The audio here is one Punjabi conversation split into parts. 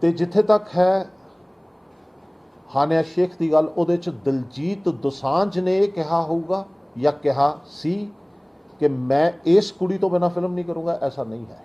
ਤੇ ਜਿੱਥੇ ਤੱਕ ਹੈ, ਹਾਨਿਆ ਸ਼ੇਖ ਦੀ ਗੱਲ, ਉਹਦੇ ਚ ਦਿਲਜੀਤ ਦੋਸਾਂਝ ਨੇ ਇਹ ਕਿਹਾ ਹੋਊਗਾ ਜਾਂ ਕਿਹਾ ਸੀ ਕਿ ਮੈਂ ਇਸ ਕੁੜੀ ਤੋਂ ਬਿਨਾ ਫਿਲਮ ਨਹੀਂ ਕਰੂੰਗਾ, ਐਸਾ ਨਹੀਂ ਹੈ।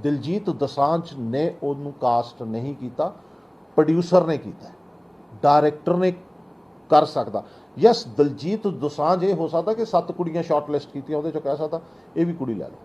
ਦਿਲਜੀਤ ਦੋਸਾਂਝ ਨੇ ਉਹਨੂੰ ਕਾਸਟ ਨਹੀਂ ਕੀਤਾ ਪ੍ਰੋਡਿਊਸਰ ਨੇ ਕੀਤਾ ਡਾਇਰੈਕਟਰ ਨੇ ਕਰ ਸਕਦਾ। ਯੈਸ ਦਿਲਜੀਤ ਦੋਸਾਂਝ ਇਹ ਹੋ ਸਕਦਾ ਕਿ ਸੱਤ ਕੁੜੀਆਂ ਸ਼ਾਰਟਲਿਸਟ ਕੀਤੀਆਂ, ਉਹਦੇ ਚੋਂ ਕਹਿ ਸਕਦਾ, ਇਹ ਵੀ ਕੁੜੀ ਲੈ ਲਓ।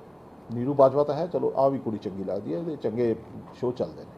ਨੀਰੂ ਬਾਜਵਾ ਤਾਂ ਹੈ, ਚਲੋ ਆ ਵੀ ਕੁੜੀ ਚੰਗੀ ਲੱਗਦੀ ਹੈ, ਇਹਦੇ ਚੰਗੇ ਸ਼ੋਅ ਚੱਲਦੇ ਨੇ।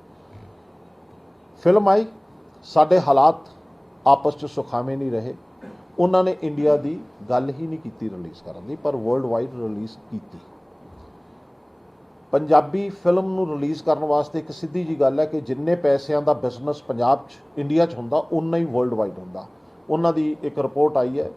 ਫਿਲਮ ਆਈ, ਸਾਡੇ ਹਾਲਾਤ ਆਪਸ 'ਚ ਸੁਖਾਵੇਂ ਨਹੀਂ ਰਹੇ। ਉਹਨਾਂ ਨੇ ਇੰਡੀਆ ਦੀ ਗੱਲ ਹੀ ਨਹੀਂ ਕੀਤੀ ਰਿਲੀਜ਼ ਕਰਨ ਦੀ, ਪਰ ਵਰਲਡ ਵਾਈਡ ਰਿਲੀਜ਼ ਕੀਤੀ। ਪੰਜਾਬੀ ਫਿਲਮ ਨੂੰ ਰਿਲੀਜ਼ ਕਰਨ ਵਾਸਤੇ ਇੱਕ ਸਿੱਧੀ ਜੀ ਗੱਲ ਹੈ ਕਿ ਜਿੰਨੇ ਪੈਸਿਆਂ ਦਾ ਬਿਜ਼ਨਸ ਪੰਜਾਬ 'ਚ, ਇੰਡੀਆ 'ਚ ਹੁੰਦਾ ਉਨਾ ਹੀ ਵਰਲਡ ਵਾਈਡ ਹੁੰਦਾ। ਉਹਨਾਂ ਦੀ ਇੱਕ ਰਿਪੋਰਟ ਆਈ ਹੈ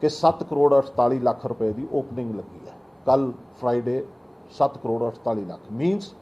ਕਿ 7 ਕਰੋੜ 48 ਲੱਖ ਰੁਪਏ ਦੀ ਓਪਨਿੰਗ ਲੱਗੀ ਹੈ। ਕੱਲ ਫਰਾਈਡੇ 7 ਕਰੋੜ 48 ਲੱਖ। ਮੀਨਸ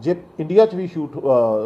ਜੇ ਇੰਡੀਆ 'ਚ ਵੀ ਸ਼ੂਟ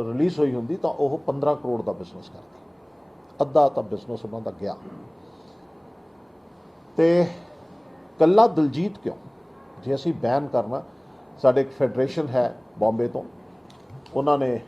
ਰਿਲੀਜ਼ ਹੋਈ ਹੁੰਦੀ ਤਾਂ ਉਹ 15 ਕਰੋੜ ਦਾ ਬਿਜ਼ਨਸ ਕਰਦੀ। ਅੱਧਾ ਤਾਂ ਬਿਜ਼ਨਸ ਉਹਨਾਂ ਦਾ ਗਿਆ। ਤੇ ਕੱਲਾ ਦਿਲਜੀਤ ਕਿਉਂ? ਜੇ ਅਸੀਂ ਬੈਨ ਕਰਨਾ, ਸਾਡੇ ਇੱਕ ਫੈਡਰੇਸ਼ਨ ਹੈ ਬੰਬੇ ਤੋਂ। ਉਹਨਾਂ ਨੇ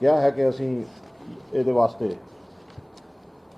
ਕਿਹਾ ਹੈ ਕਿ ਅਸੀਂ ਇਹਦੇ ਵਾਸਤੇ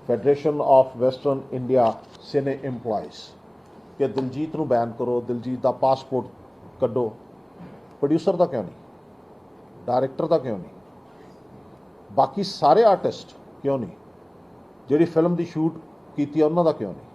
federation of western India cine EMPLOYEES, ਕਿ ਦਿਲਜੀਤ ਨੂੰ ਬੈਨ ਕਰੋ। ਦਿਲਜੀਤ ਦਾ ਪਾਸਪੋਰਟ ਕੱਢੋ। ਪ੍ਰੋਡਿਊਸਰ ਦਾ ਕਿਉਂ ਨਹੀਂ? ਡਾਇਰੈਕਟਰ ਦਾ ਕਿਉਂ ਨਹੀਂ? ਬਾਕੀ ਸਾਰੇ ਆਰਟਿਸਟ ਕਿਉਂ ਨਹੀਂ? ਜਿਹੜੀ ਫਿਲਮ ਦੀ ਸ਼ੂਟ ਕੀਤੀ ਹੈ ਉਹਨਾਂ ਦਾ ਕਿਉਂ ਨਹੀਂ?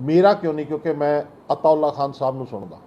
ਮੇਰਾ ਕਿਉਂ ਨਹੀਂ? ਕਿਉਂਕਿ ਮੈਂ ਅਤਾਉਲਾ ਖਾਨ ਸਾਹਿਬ ਨੂੰ ਸੁਣਦਾ।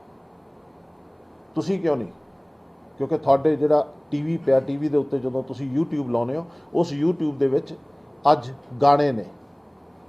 ਤੁਸੀਂ ਕਿਉਂ ਨਹੀਂ? ਕਿਉਂਕਿ ਤੁਹਾਡੇ ਜਿਹੜਾ ਟੀਵੀ ਪਿਆ ਟੀਵੀ ਦੇ ਉੱਤੇ ਜਦੋਂ ਤੁਸੀਂ YouTube ਲਾਉਨੇ ਹੋ, ਉਸ YouTube ਦੇ ਵਿੱਚ ਅੱਜ ਗਾਣੇ ਨੇ।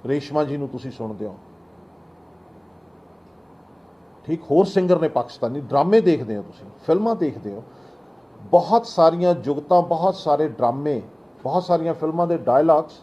ਰੇਸ਼ਮਾ ਜੀ ਨੂੰ ਤੁਸੀਂ ਸੁਣਦੇ ਹੋ। ਠੀਕ, ਹੋਰ ਸਿੰਗਰ ਨੇ ਪਾਕਿਸਤਾਨੀ ਡਰਾਮੇ ਦੇਖਦੇ ਹੋ ਤੁਸੀਂ, ਫਿਲਮਾਂ ਦੇਖਦੇ ਹੋ, ਬਹੁਤ ਸਾਰੀਆਂ ਜੁਗਤਾਂ, ਬਹੁਤ ਸਾਰੇ ਡਰਾਮੇ, ਬਹੁਤ ਸਾਰੀਆਂ ਫਿਲਮਾਂ ਦੇ ਡਾਇਲੌਗਸ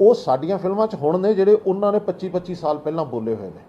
ਉਹ ਸਾਡੀਆਂ ਫਿਲਮਾਂ 'ਚ ਹੁਣ ਨੇ ਜਿਹੜੇ ਉਹਨਾਂ ਨੇ 25 25 ਸਾਲ ਪਹਿਲਾਂ ਬੋਲੇ ਹੋਏ ਨੇ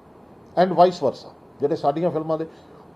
ਐਂਡ ਵਾਈਸ ਵਰਸਾ ਜਿਹੜੇ ਸਾਡੀਆਂ ਫਿਲਮਾਂ ਦੇ,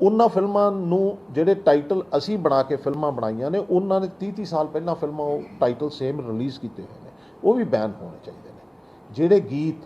ਉਹਨਾਂ ਫਿਲਮਾਂ ਨੂੰ ਜਿਹੜੇ ਟਾਈਟਲ ਅਸੀਂ ਬਣਾ ਕੇ ਫਿਲਮਾਂ ਬਣਾਈਆਂ ਨੇ, ਉਹਨਾਂ ਨੇ 30 30 ਸਾਲ ਪਹਿਲਾਂ ਫਿਲਮਾਂ ਉਹ ਟਾਈਟਲ ਸੇਮ ਰਿਲੀਜ਼ ਕੀਤੇ ਹੋਏ ਨੇ, ਉਹ ਵੀ ਬੈਨ ਹੋਣੇ ਚਾਹੀਦੇ ਨੇ, ਜਿਹੜੇ ਗੀਤ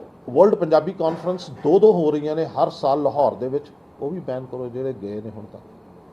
ਵਰਲਡ ਪੰਜਾਬੀ ਕਾਨਫਰੰਸ ਦੋ ਦੋ ਹੋ ਰਹੀਆਂ ਨੇ ਹਰ ਸਾਲ ਲਾਹੌਰ ਦੇ ਵਿੱਚ। ਉਹ ਵੀ ਬੈਨ ਕਰੋ, ਜਿਹੜੇ ਗਏ ਨੇ ਹੁਣ ਤੱਕ।